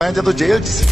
ਮੈਂ ਜਦੋਂ ਜੇਲ੍ਹ 'ਚ ਸੀ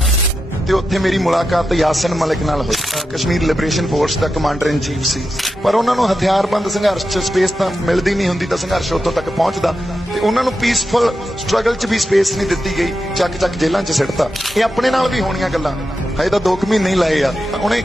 ਤੇ ਉੱਥੇ ਮੇਰੀ ਮੁਲਾਕਾਤ ਯਾਸਿਨ ਮਲਿਕ ਨਾਲ ਹੋਈ ਕਸ਼ਮੀਰ ਲਿਬਰੇਸ਼ਨ ਫੋਰਸ ਦਾ ਕਮਾਂਡਰ ਇਨ ਚੀਫ ਸੀ ਪਰ ਉਹਨਾਂ ਨੂੰ ਹਥਿਆਰਬੰਦ ਸੰਘਰਸ਼ 'ਚ ਸਪੇਸ ਤਾਂ ਮਿਲਦੀ ਨਹੀਂ ਹੁੰਦੀ ਤਾਂ ਸੰਘਰਸ਼ ਉੱਥੋਂ ਤੱਕ ਪਹੁੰਚਦਾ ਤੇ ਉਹਨਾਂ ਨੂੰ ਪੀਸਫੁਲ ਸਟਰਗਲ 'ਚ ਵੀ ਸਪੇਸ ਨਹੀਂ ਦਿੱਤੀ ਗਈ ਚੱਕ ਚੱਕ ਜੇਲ੍ਹਾਂ 'ਚ ਸਿੱਟਤਾ ਇਹ ਆਪਣੇ ਨਾਲ ਵੀ ਹੋਣੀਆਂ ਗੱਲਾਂ ਹਜੇ ਤਾਂ 2 ਮਹੀਨੇ ਹੀ ਲਾਏ ਆ ਉਹਨੇ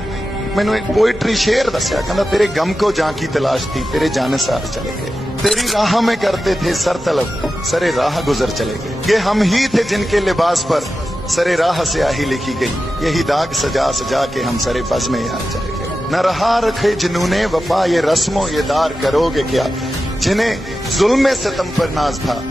ਮੈਨੂੰ ਇੱਕ ਪੋਇਟਰੀ ਸ਼ੇਰ ਦੱਸਿਆ ਕਹਿੰਦਾ ਤੇਰੇ ਗਮ ਕੋ ਜਾਂ ਕੀ ਤਲਾਸ਼ ਥੀ ਤੇਰੇ ਜਾਨਸਾਰ ਚਲੇ ਗਏ तेरी राह में करते थे सर तलब सरे राह गुजर चले गए ये हम ही थे जिनके लिबास पर सरे राह स्याही लिखी गई यही दाग सजा सजा के हम सरे बज में यार चले गए न रहा रखे जुनूने वफा ये रस्मों ये दार करोगे क्या जिन्हें जुल्म सितम पर नाज था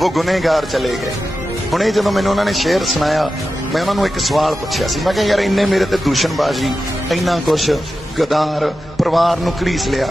ਉਹ ਗੁਨੇਗਾਰ ਚਲੇ ਗਏ ਹੁਣੇ ਜਦੋਂ ਮੈਨੂੰ ਉਹਨਾਂ ਨੇ ਸ਼ੇਰ ਸੁਣਾਇਆ ਮੈਂ ਉਹਨਾਂ ਨੂੰ ਇੱਕ ਸਵਾਲ ਪੁੱਛਿਆ ਸੀ ਮੈਂ ਕਿਹਾ ਯਾਰ ਇੰਨੇ ਮੇਰੇ ਤੇ ਦੂਸ਼ਣਬਾਜ਼ੀ ਇੰਨਾ ਕੁਛ ਗਦਾਰ ਪਰਿਵਾਰ ਨੂੰ ਘੜੀਸ ਲਿਆ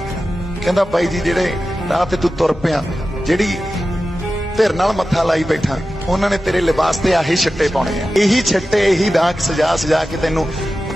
ਕਹਿੰਦਾ ਬਾਈ ਜੀ ਜਿਹੜੇ ਰਾਹ ਤੇ ਤੂੰ ਤੁਰ ਪਿਆ ਜਿਹੜੀ ਧਿਰ ਨਾਲ ਮੱਥਾ ਲਾਈ ਬੈਠਾ। ਉਹਨਾਂ ਨੇ ਤੇਰੇ ਲਿਬਾਸ ਤੇ ਆਹੀ ਛਿੱਟੇ ਪਾਉਣੇ ਆ। ਇਹੀ ਛੱਟੇ, ਇਹੀ ਦਾਗ ਸਜਾ ਸਜਾ ਕੇ ਤੈਨੂੰ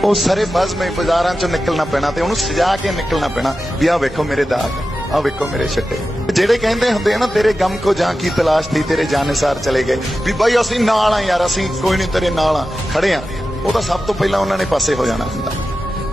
ਉਹ ਸਾਰੇ ਬਜ਼ਮੇ ਬਾਜ਼ਾਰਾਂ ਚੋਂ ਨਿਕਲਣਾ ਪੈਣਾ ਤੇ ਉਹਨੂੰ ਸਜਾ ਕੇ ਨਿਕਲਣਾ ਪੈਣਾ ਵੀ ਆਹ ਵੇਖੋ ਮੇਰੇ ਦਾਗ, ਆਹ ਵੇਖੋ ਮੇਰੇ ਛੱਟੇ। ਜਿਹੜੇ ਕਹਿੰਦੇ ਹੁੰਦੇ ਆ ਨਾ, ਤੇਰੇ ਗਮ ਕੋ ਜਾਂ ਕੀ ਤਲਾਸ਼ ਥੀ ਤੇਰੇ ਜਾਨੇਸਾਰ ਚਲੇ ਗਏ। ਵੀ ਬਾਈ ਅਸੀਂ ਨਾਲ ਆ ਯਾਰ, ਅਸੀਂ ਕੋਈ ਨਹੀਂ ਤੇਰੇ ਨਾਲ ਆ, ਖੜੇ ਆ। ਉਹ ਤਾਂ ਸਭ ਤੋਂ ਪਹਿਲਾਂ ਉਹਨਾਂ ਨੇ ਪਾਸੇ ਹੋ ਜਾਣਾ ਹੁੰਦਾ।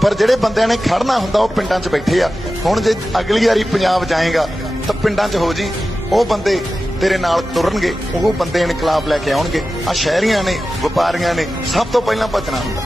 ਪਰ ਜਿਹੜੇ ਬੰਦਿਆਂ ਨੇ ਖੜਨਾ ਹੁੰਦਾ, ਉਹ ਪਿੰਡਾਂ 'ਚ ਬੈਠੇ ਆ। ਹੁਣ ਜੇ ਅਗਲੀ ਵਾਰੀ ਪੰਜਾਬ ਜਾਏਗਾ, ਤਾਂ ਪਿੰਡਾਂ 'ਚ ਹੋ ਜੀ। ਉਹ ਬੰਦੇ ਤੇਰੇ ਨਾਲ ਤੁਰਨਗੇ, ਉਹ ਬੰਦੇ ਇਨਕਲਾਬ ਲੈ ਕੇ ਆਉਣਗੇ। ਆ ਸ਼ਹਿਰੀਆਂ ਨੇ, ਵਪਾਰੀਆਂ ਨੇ, ਸਭ ਤੋਂ ਪਹਿਲਾਂ ਭੱਜਣਾ ਹੁੰਦਾ।